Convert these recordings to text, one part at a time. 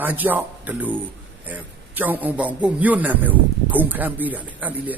ဘာကြောင့်ဒီလိုအဲကြောင်းအောင်ပေါင်ကိုယ့်မြို့နာမည်ကိုဂုံခံပေးတာလေအဲ့ဒီလေ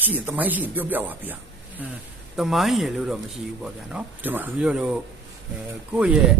ရှိရင်တမိုင်းရှိရင်ပြောပြပါဗျာအင်းတမိုင်းရလို့တော့မရှိဘူးပေါ့ဗျာနော်ဒီမှာပြီးတော့တော့အဲကိုယ့်ရဲ့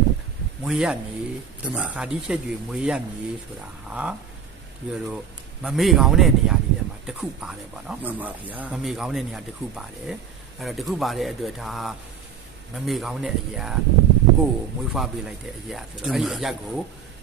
မွေရမြေဒီမှာဓာတိချက်ကျွေမွေရမြေဆိုတာဟာပြီးတော့တော့မမေ့ကောင်းတဲ့နေရာတွေထဲမှာတစ်ခုပါတယ်ပေါ့နော်မှန်ပါဗျာမမေ့ကောင်းတဲ့နေရာတစ်ခုပါတယ်အဲ့တော့တစ်ခုပါတဲ့အတွက်ဒါမမေ့ကောင်းတဲ့အရာကိုယ့်ကိုမွေးဖွားပေးလိုက်တဲ့အရာဆိုတော့အဲ့ဒီအရာကို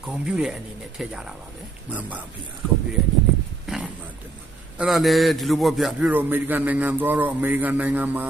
ဂုံပြူတဲ့အနေနဲ့ထည့်ကြတာပါပဲမှန်ပါဗျာဂုံပြူတဲ့အနေနဲ့မှန်ပါတယ်မှန်အဲ့ဒါလေဒီလိုပေါ့ဗျာပြီးတော့အမေရိကန်နိုင်ငံသွားတော့အမေရိကန်နိုင်ငံမှာ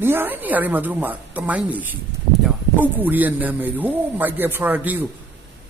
နေရာတိုင်းနေရာတိုင်းမှာသူတို့မှာတမိုင်းနေရှိကြောက်ပုဂ္ဂိုလ်ရဲ့နာမည်တွေဟိုမိုက်ကယ်ဖရာဒီကို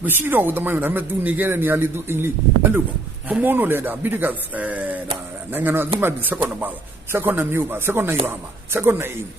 မရှိတော့ဘူးတမိုင်းမှာဒါပေမဲ့သူနေခဲ့တဲ့နေရာလေးသူအင်္ဂလိပ်အဲ့လိုပေါ့ဘုံမုန်းတို့လည်းဒါပိဋကအဲဒါနိုင်ငံတော်အသိမှတ်ဒီ16ပါပါ16မြို့ပါ16ရွာမှာ16အိမ်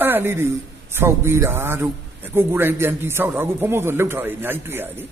အဲ့ဒါလေးတွေဆောက်ပေးတာတို့ ကိုကိုယ်တိုင်ပြန်တီဆောက်တာအခုဘုံမုန်းဆိုလှုပ်ထားတယ်အများကြီးတွေ့ရတယ်လေ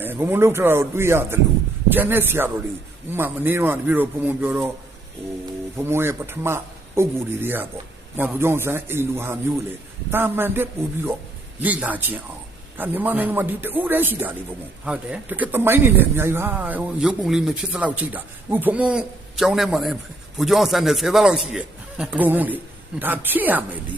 အဲဘုံမုန်းလှုပ်ထားတာကိုတွေ့ရတယ်လို့ကျန်တဲ့ဆရာတော်တွေဥမာမနေတော့တပြည့်တော့ဘုံမုန်းပြောတော့ဟိုဘုံမုန်းရဲ့ပထမပုဂ္ဂိုလ်တွေတွေကပေါ့မဘုကြောင့်စမ်းအိမ်လူဟာမျိုးလေတာမန်တဲ့ပို့ပြီးတော့လိလာခြင်းအောင်ဒါမြန်မာနိုင်ငံမှာဒီတူတည်းရှိတာလေဘုံမုန်းဟုတ်တယ်တကယ်တမိုင်းနေလည်းအများကြီးဟာဟိုရုပ်ပုံလေးမဖြစ်သလောက်ချိတ်တာအခုဘုံဘုံကျောင်းထဲမှာလည်းဘုကျောင်းဆန်နဲ့ဆယ်သားလောက်ရှိတယ်အကုန်လုံးလေဒါဖြစ်ရမယ်လေ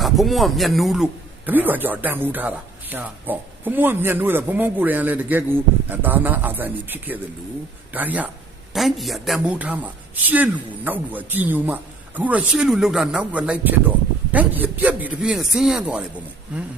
ဒါဘုံဘုံကမျက်နှူးလို့ တပည့်တော်ကြောင့်တန်ဖိုးထားတာဟောဘုံဘုံကမျက်နှူးလားဘုံဘုံကိုယ်တိုင်ကလည်းတကယ်ကိုဒါနာအာသန်ကြီးဖြစ်ခဲ့တယ်လို့ဒါတွေကတိုင်းပြည်ကတန်ဖိုးထားမှရှေ့လူနောက်လူကကြည်ညိုမှအခုတော့ရှေ့လူလောက်တာနောက်လူကလိုက်ဖြစ်တော့တိုင်းပြည်ပြက်ပြီးတပြည့်နဲ့ဆင်းရဲသွားတယ်ဘုံဘုံ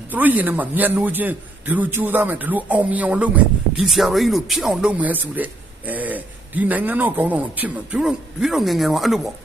သူတို့ရင်ထဲမှာမျက်နှူးချင်းဒီလိုကြိုးစားမယ်ဒီလိုအောင်မြင်အောင်လုပ်မယ်ဒီဆရာတော်ကြီးလိုဖြစ်အောင်လုပ်မယ်ဆိုတဲ့အဲဒီနိုင်ငံတော်ကောင်းတော်ဖြစ်မှာပြုတော့ပြီးတော့ငယ်ငယ်ကအဲ့လိုပေါ့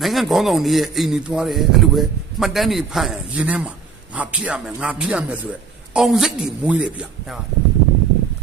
နိုင်ငံခေါင်းဆောင်တွေရဲ့အိမ်တွေသွားတယ်အဲ့လိုပဲမှတ်တမ်းတွေဖတ်ရင်ရင်းထဲမှာ ငါဖြစ်ရမယ်ငါဖြစ်ရမယ်ဆိုရက်အောင်စိတ်တွေမွေးတယ်ဗျဟုတ်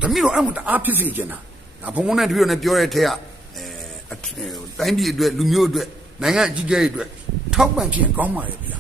တမီးတော့အဲ့မှာတအားဖြစ်စေချင်တာဒါဘုံဘုံနဲ့တပည့်တော်နဲ့ပြောတဲ့ထဲကအဲအထင်တိုင်းပြည်အတွက်လူမျိုးအတွက်နိုင်ငံအကြီးအကဲတွေအတွက်ထောက်ပံ့ခြင်းကောင်းပါလေဗျ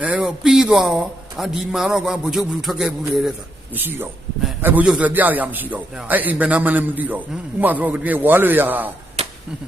အဲဟိုပြီးသွားရောအာဒီမှာတော့ကွာဘုချုပ်ဘူးထွက်ခဲ့ဘူးလေတဲ့ဆိုမရှိတော့အဲဘုချုပ်ဆိုပြရရမရှိတော့အဲအိမ်ဘယ်နာမှလည်းမသိတော့ဥမာဆိုတော့တကယ်ဝါလွေရ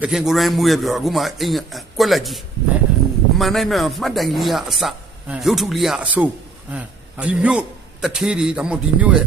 တခင်ကိုရိုင်းမူရပြောအခုမှအိမ်ကွက်လက်ကြီးအမှန်တိုင်းမှာမှတ်တိုင်လေးကအစရုပ်ထုလေးကအဆိုးအင်း ဒီမြို့တထေးတွေဒါမှမဟုတ်ဒီမြို့ရဲ့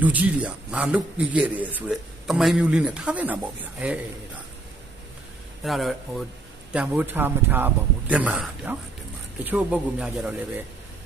လူကြီးတွေကငါလုတ်ပြီးခဲ့တယ်ဆိုတော့တမိုင်းမျိုးလေးနဲ့ထားနေတာပေါ့ဗျာအဲအဲဒါအဲ့ဒါတော့ဟိုတန်ဖိုးထားမထားပေါ့မူတင်ပါနော်တင်ပါတချို့ပုံကူများကြတော့လည်းပဲ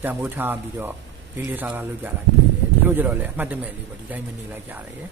တန်ဖိုးထားပြီးတော့လေးလေးစားစားလုပ်ကြတာတွေ့တယ်တချို့ကြတော့လည်းအမှတ်တမဲ့လေးပေါ့ဒီတိုင်းမနေလိုက်ကြတယ်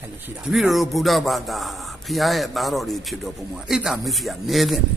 အဲ့လိုရှိတာတပည့်တော်တို့ဗုဒ္ဓဘာသာဖခင်ရဲ့သားတော်တွေဖြစ်တော့ဘုံမှာအိတ်တာမစ္စည်းကနဲတဲ့တယ်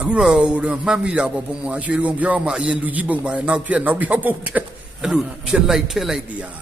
အခုတော့ဟိုမှတ်မိတာပေါ့ဘုံမှာရွှေကုံပြောမှအရင်လူကြီးပုံပါတယ်နောက်ဖြစ်နောက်ပြောက်ပုံတယ်အဲ့လိုဖြစ်လိုက်ထက်လိုက်တရား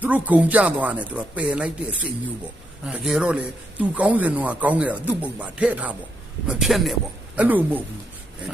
သူတို့ဂုံကြသွားတယ်သူကပယ်လိုက်တဲ့စိတ်မျိုးပေါ့တကယ်တော့လေသူကောင်းစင်တော့ကောင်းခဲ့တာသူ့ပုံမှာထည့်ထားပေါ့မဖြစ်နဲ့ပေါ့အဲ့လိုမဟုတ်ဘူး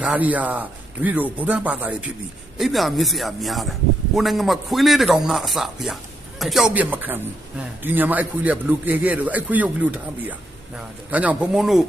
ဒါရီဟာတပည့်တော်ဗုဒ္ဓဘာသာတွေဖြစ်ပြီးအိတ်တာမစ္စည်းကများတာဟိုနိုင်ငံမှာခွေးလေးတစ်ကောင်ကအစဗျာအကြောက်ပြက်မခံဘူးဒီညမှာအဲ့ခွေးလေးကဘလူကယ်ခဲ့တယ်အဲ့ခွေးရုပ်ကလေးထားပြီးတာဟုတ်တယ်ဒါကြောင့်ဘုံဘုံတို့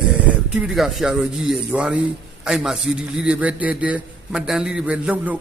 အဲတိပိဋကဆရာတော်ကြီးရဲ့ရွာလေးအဲ့မှာစီဒီလေးတွေပဲတဲတဲမှတ်တမ်းလေးတွေပဲလှုပ်လှုပ်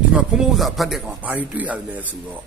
ဒီမှာဘုံဘုံဥစားဖတ်တဲ့ကောင်ဘာတွေတွေ့ရတယ်လဲဆိုတော့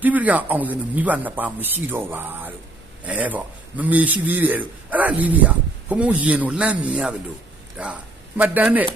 တိပိဋကအောင်စင်မိဘနှစ်ပါးမရှိတော့ပါလို့အဲပေါ့မမေရှိသေးတယ်လို့အဲ့ဒါလေးတွေကဘုံဘုံရင်တို့လှမ်းမြင်ရတယ်လို့ဒါမှတ်တမ်းတဲ့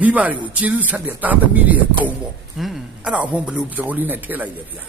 မိဘတွေကိုကျေးဇူးဆက်တဲ့တာသမီတွေရဲ့ဂုံပေါ့အဲ့ဒါအဖုံဘလူသဘောလေးနဲ့ထည့်လိုက်ရဗျာ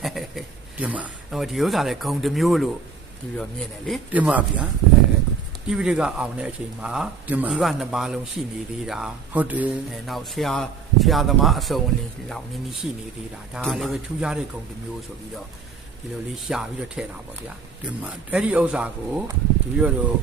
တင်ပါဟိုဒီဥစ္စာလည်းဂုံတစ်မျိုးလို့ဒီလိုမြင်တယ်လေတင်ပါဗျာ တိပိဋကအောင်တဲ့အချိန်မှာတင်ပါဒီကနှစ်ပါးလုံးရှိနေသေးတာဟုတ်တယ်အဲနောက်ဆရာဆရာသမားအစုံအလင်လောက်နည်းနည်းရှိနေသေးတာဒါတင်ပါလည်းပဲထူးခြားတဲ့ဂုံတစ်မျိုးဆိုပြီးတော့ဒီလိုလေးရှာပြီးတော့ထည့်တာပေါ့ဗျာတင်ပါအဲ့ဒီဥစ္စာကိုဒီပြီးတော့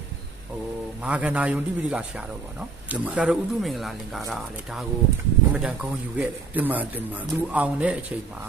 ဟိုမဟာကန္နာယုံတိပိဋကဆရာတော်ပေါ့နော်တင်ပါဆရာတော်ဥတုမင်္ဂလာလင်္ကာရကလည်းဒါကိုအမတန်ဂုံယူခဲ့တယ်တင်ပါတင်ပါသူအောင်တဲ့အချိန်မှာ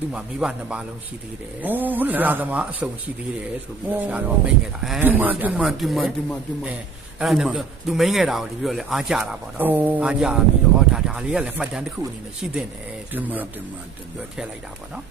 သူ့မှာမိဘနှစ်ပါးလုံးရှိသေးတယ်ဩဟုတ်လားဆရာသမားအစုံရှိသေးတယ်ဆိုပြီးတော့ဆရာတော်မိန့်ခဲ့တာအဲတင်ပါတင်ပါတင်ပါတင်ပါတင်ပါအဲအဲ့ဒါနဲ့သူမိန့်ခဲ့တာကိုဒီပြီးတော့လည်းအားကြတာပေါ့နော်ဩအားကြပြီးတော့ဒါဒါလေးကလည်းမှတ်တမ်းတစ်ခုအနေနဲ့ရှိသင့်တယ်တင်ပါတင်ပါတင်ပြီးပါတော့ထည့်လိုက်တာပေါ့နော်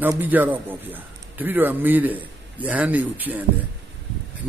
နောက်ပြီးကြတော့ပေါ့ဗျာတပည့်တော်ကမေးတယ်ယဟန်နေကိုဖြစ်ရင်လေ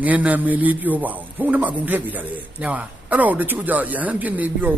ငယ်နာမည်လေးပြောပါအောင်ဖုန်းထဲမှာအကုန်ထည့်ပေးတာလေညောင်းပါအဲ့တော့တချို့ကြယဟန်ဖြစ်နေပြီးတော့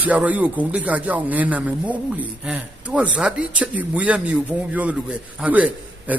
ဆရာတော်ကြီးကိုဂုံတိတ်ခါကြောက်ငယ်နာမည်မဟုတ်ဘူးလေဟမ်သူကဇာတိချက်ကြီးမွေးရမည်ကိုဘုန်းပြောသလိုပဲသူရဲ့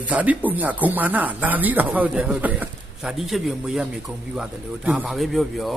ဇာတိပုံညာဂုံမာနာလာသေးတာဟုတ်တယ်ဟုတ်တယ်ဇာတိချက်ပြမွေရမြေဂုံပြီးပါတယ်လို့ဒါဘာပဲပြောပြော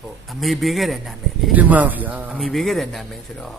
ဟိုအမေပေးခဲ့တဲ့နာမည်လေတင်ပါဗျာအမေပေးခဲ့တဲ့နာမည်ဆိုတော့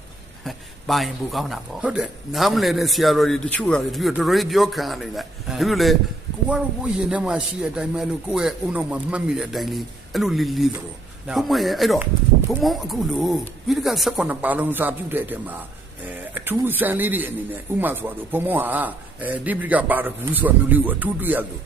ပါရင်ပိုကောင်းတာပေါ့ဟုတ်တယ်နားမလဲတဲ့ဆရာတော်တွေတချို့ရတယ်ဒီလိုတော်တော်ကြီးပြောခံရနေလိုက်ဒီလိုလေကိုကတော့ကိုရင်ထဲမှာရှိတဲ့အတိုင်းပဲလို့ကိုယ့်ရဲ့အုံနောက်မှာမှတ်မိတဲ့အတိုင်းလေးအဲ့လိုလေးလေးတော့ဘုံမရဲ့အဲ့တော့ဘုံမအခုလို့ဝိဒက18ပါလုံးစာပြုတ်တဲ့အထဲမှာအဲအထူးစံလေးတွေအနေနဲ့ဥမာဆိုတော့ဘုံမဟာအဲဒီပရိကပါရဂူဆိုတာမျိုးလေးကိုအထူးတွေ့ရလို့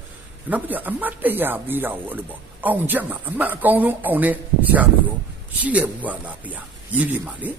နောက်ပြအမတ်တရပြီးတာကိုအဲ့လိုပေါ့အောင်ချက်မှာအမတ်အကောင်းဆုံးအောင်တဲ့ဆရာတွေရောရှိခဲ့ဘူးပါလားဗျာရေးပြမှာလေ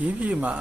ရေးပြမှာ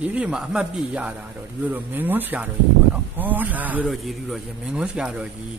ရေးပြမှာအမှတ်ပြရတာတော့ဒီလိုတော့မင်းကွန်းဆရာတော်ကြီးပေါ့နော်ဟောလားဒီလိုတော့ယေသူတော်ရှင်မင်းကွန်းဆရာတော်ကြီး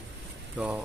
တော့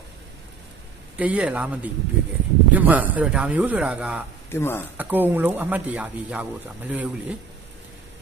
တရက်လားမသိဘူးတွေ့ခဲ့တယ်ဒီမှာအဲ့တော့ဒါမျိုးဆိုတာကဒီမှာအကုန်လုံးအမှတ်တရပြရဖို့ဆိုတာမလွယ်ဘူးလေ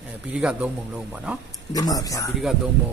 အဲဗီဒီကသုံးပုံလုံးပေါ့နော်ဒီမှာဗျာဗီဒီကသုံးပုံ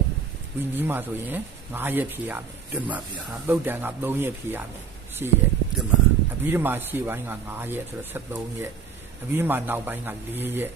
ဝီနီးမှာဆိုရင်9ရက်ဖြည့်ရမယ်ဒီမှာဗျာဟာပုတ်တန်က3ရက်ဖြည့်ရမယ်10ရက်ဒီမှာအပြီးဓမ္မာရှေ့ပိုင်းက9ရက်ဆိုတော့73ရက် အပြီးဓမ္မာနောက်ပိုင်းက4ရက်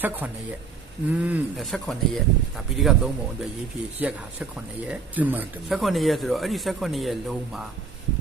18ရက်อืมအဲ18ရက်ဒါဗီဒီကသုံးပုံအတွက်ရေးဖြည့်ရက်က18ရက်ဒီမှာဒီမှာ18ရက်ဆိုတော့အဲ့ဒီ18ရက်လုံးမှာ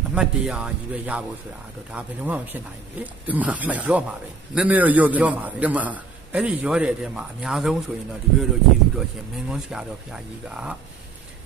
အမှတ်တရကြီးပဲရဖို့ဆိုတာတော့ဒါဘယ်လုံးမှမဖြစ်နိုင်ဘူးလေဒီမှာအမှတ်ရော့မှာပဲနည်းနည်းတော့ရော့တယ်ရော့မှာပဲဒီမှာအဲ့ဒီရောတဲ့အထဲမှာအများဆုံးဆိုရင်တော့ဒီလိုလိုကျေးဇူးတော်ရှင်မင်းကွန်းဆရာတော်ဘုရားကြီးက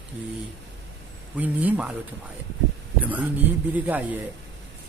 ဒီဝီနီးမှာလို့ထင်ပါရဲ့ဒီမှာဝီနီးပိဋကရဲ့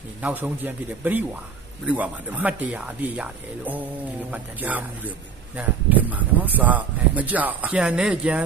ဒီနောက်ဆုံးကျမ်းဖြစ်တဲ့ပရိဝါ ပြိဝါမှာဒီအမှာမှတ်တရအပြည့်ရတယ်လို့ဩဒီလိုမှတ်တမ်းကြားရမှုတယ်နော်ဒီမှာနော်စာမကြကျန်တဲ့ကျန်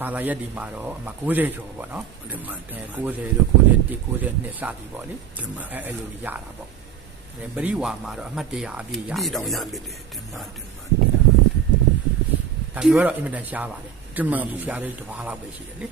ဘာသာရက်ဒီမှာတော့အမှ90ကျော်ပေါ့နော်ဒီမှာဒီအဲမှာ90လို့91 92စသည်ပေါ့လေဒီမှာအဲအဲ့လိုရတာပေါ့အဲပရိဝါမှာတော့အမှတ်တရအပြည့်ရပြည်တော်ရပြတယ်ဒီမှာဒီမှာဒါမျိုးကတော့အင်မတန်ရှားပါတယ်ဒီမှာဒီရှားလေးတစ်ပါးလောက်ပဲရှိတယ်လေ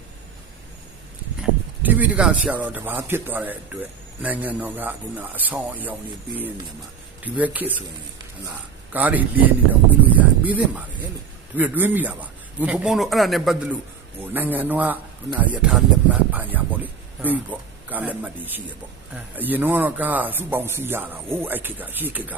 တီဗီတကဆရာတော်တပါးဖြစ်သွားတဲ့အတွက် နိုင်ငံတော်ကအခုနအဆောင်အယောင်နေပြီးရင်ဒီမှာဒီဘက်ခေတ်ဆိုရင်ဟလာကားတွေလင်းနေတော့ပြီးလို့ရတယ်ပြီးသင့်ပါလေလို့ဒီလိုတွေးမိတာပါဘုံဘုံတို့အဲ့ဒါနဲ့ပတ်သက်လို့ဟိုနိုင်ငံတော်ကခုနရထားလက်မှတ်ပါညာပေါ့လေပြီးပေါ့ကားလက်မှတ်တွေရှိရပေါ့အရင်တော့ကားစုပေါင်းစီးရတာဟိုအဲ့ခေတ်ကရှေ့ခေတ်က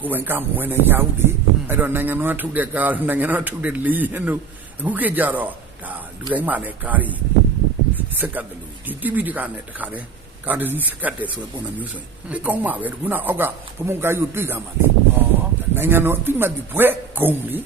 ကိုယ်ပိုင်ကမဝင်နိုင်ရဘူးလေအဲ့တော့နိုင်ငံတော်ကထုတ်တဲ့ကားနိုင်ငံတော်ကထုတ်တဲ့လီရင်တို့အခုခေတ်ကြတော့ဒါလူတိုင်းမှာလည်းကားတွေစက်ကတ်တယ်လို့ဒီ TV တကနဲ့တခါလဲ ကားတစ်စီးစက်ကတ်တယ်ဆိုတဲ့ပုံစံမျိုးဆိုရင်ဒီကောင်းပါပဲခုနအောက်ကဘုံဘုံကားယူတွေ့ကြမှာလေဩနိုင်ငံတော်အတိမတ်ဒီဘွဲဂုံလေ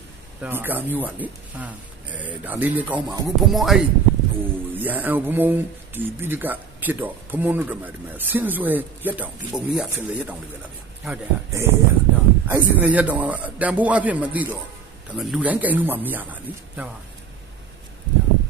ဒီကားမျိုးကလေဟမ်အဲဒါလေးလေးကောင်းပါအခုဘုံဘုံအဲ့ဟိုရန်ဘုံဘုံဒီပိဋကဖြစ်တော့ဘုံဘုံတို့တမန်တမန်ဆင်းဆွဲရက်တောင်ဒီပုံလေးကဆင်းဆွဲရက်တောင်လေးပဲလားဗျာဟုတ်တယ်ဟုတ်တယ်အဲအဲ့ဒီနေရက်တောင်တန်ဖိုးအဖြစ်မသိတော့ဒါပေမဲ့လူတိုင်းကင်လို့မှမရပါဘူးတော့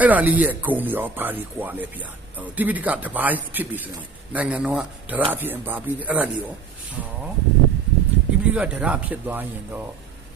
အဲ့ဒါလေးရဲ့ဂုံတွေရောဘာတွေကွာလဲဗျာတိပိတကတပါးဖြစ်ပြီဆိုရင်နိုင်ငံတော်ကဒရဖြစ်ရင်ဘာပြီးလဲအဲ့ဒါလေးရောဩဒီပရိကဒရဖြစ်သွားရင်တော့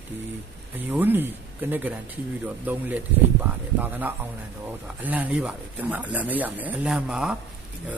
ဒီအယိုးနီကနက်ကရန်ထီပြီးတော့သုံးလက်တစ်စိပ်ပါတယ်သာသနာအောင်လံတော့ဆိုတာအလံလေးပါပဲဒီမှာအလံမရမယ်အလံမှာအဲ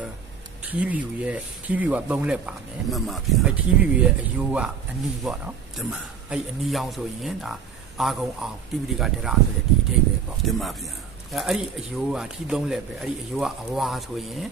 ထီးဗျူရဲ့ထီးဗျူကသုံးလက်ပါမယ်မှန်ပါဗျာအဲထီးဗျူရဲ့အယိုးကအနီပေါ့နော်ဒီမှာအဲ့ဒီအနီအောင်ဆိုရင်ဒါအာကုံအောင်တိပိဋကဒရဆိုတဲ့ဒီအဓိပ္ပာယ်ပေါ့ဒီမှာဗျာ အဲအဲ့ဒီအယိုးကထီးသုံးလက်ပဲအဲ့ဒီအယိုးကအဝါဆိုရင်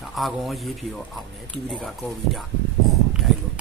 ဒါအာကုံရောရေးဖြေရောအောင်တယ်တိပိဋကကောဝိဒအဲ့လို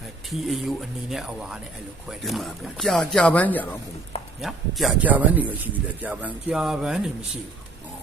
အဲထီးအယိုးအနီနဲ့အဝါနဲ့အဲ့လိုခွဲဒီထားမှာတာဗျာကြာကြာပန်းကြတော့ဘုံညာကြာကြာပန်းတွေရောရှိပြီလေကြာပန်းကြာပန်းနေမရှိ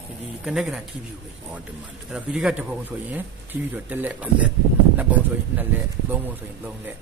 ဘူးဒီကနက်ကရထီးဗျူပဲဟောဒီမှာဒီအဲ့တော့ဗီဒီကတစ်ပုံဆိုရင်ထီးဗျူတော့တစ်လက်ပါတစ်လက်နှစ်ပုံဆိုရင်နှစ်လက်သုံးပုံဆိုရင်သုံးလက်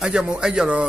အဲ့ကြောင့်မို့အဲ့ကြတော့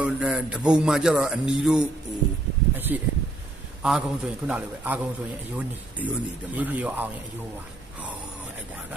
တပုံမှာကြတော့အနီတို့ဟိုအရှိတယ် အာကုံဆိုရင်ခုနလိုပဲအာကုံဆိုရင်အယိုးနီအယိုးနေဒီမှာရေးပြီးရောအောင်ရင်အယိုးပါဟောအဲ့ဒါက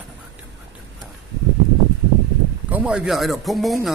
ကောင်းပါပြီဗျအဲ့တော့ဖုံဖုံက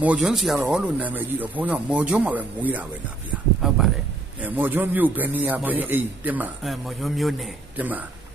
မော်ကျွန်းဆရာတော်လို့နာမည်ကြီးတော့ဖုံကြောင့်မော်ကျွန်းမှာပဲမွေးတာပဲလားဗျာဟုတ်ပါတယ်အဲမော်ကျွန်းမြို့ဘယ်နေရာဘယ်အိမ်တင်မအဲမော်ကျွန်းမျိုးနယ်တင်မ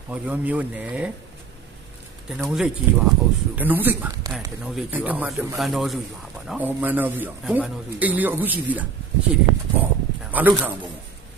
မော်ကျွန်းမျိုးနယ်တနုံစိတ်ကြီးရွာအုပ်စုဒနုံစိတ်မှာအဲတနုံစိတ်ကြီးရွာအုပ်စုတန်တော်စုရွာပေါ့နော်အော်မန်တော်ပြီအောင်အဲဘုံမန်တော်ပြီအိမ်လေးရောအခုရှိသေးလားရှိတယ်ဟောဘာလို့ထားအောင်ဘုံ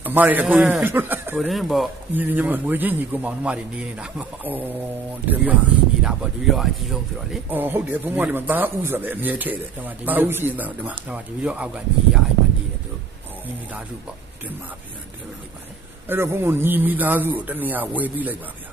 အမရအကိုကြီးဟိုတင်းပေါ့ညီညီမမွေးချင်းညီကိုမောင်နှမတွေနေနေတာပေါ့အော်တဒီင်မတော့ညီနေတာပေါ့ဒီတော့အကြီးဆုံးဆိုတော့လေအော်ဟုတ်တယ်ဘုံကဒီမှာသားဦးဆိုလည်းအမြဲထည့်တယ်တင်ပါဒီသားဦးရှိရင်သားဒီမှာတော့ဒီတော့အောက်ကညီရအိမ်မှာနေတယ်သူတို့ညီမိသားစုပေါ့တင်ပါဗျာတင်ပါနေပါတယ်အဲ့တော့ဘုံကညီမိသားစုကိုတနေရာဝယ်ပြီးလိုက်ပါဗျာ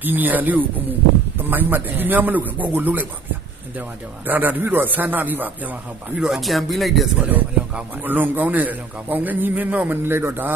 ဒီနေရာလေးကိုဘုံကသမိုင်းမှတ်တယ်ဒီများမလုပ်ခင်ကိုကိုလုပ်လိုက်ပါဗျာ တယ်ပါတယ်ပါဒါဒါတပည့်တော်ဆန္ဒလေးပါတင်ပါဟုတ်ပါတပည့်တော်အကြံပေးလိုက်တယ်ဆိုတော့အလွန်ကောင်းပါအလွန်ကောင်းတဲ့အလွန်ကောင်းပါပေါင်ကညီမင်းမောင်မနေလိုက်တော့ဒါ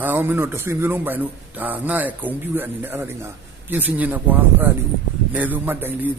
ငါအောင်မင်းတို့တစ်ဆွေမျိုးလုံးပိုင်လို့ဒါငါရဲ့ဂုံပြူတဲ့အနေနဲ့အဲ့ဒါလေးငါပြင်ဆင်နေတယ်ကွာအဲ့ဒါလေးကိုနေစုံမှတ်တိုင်လေး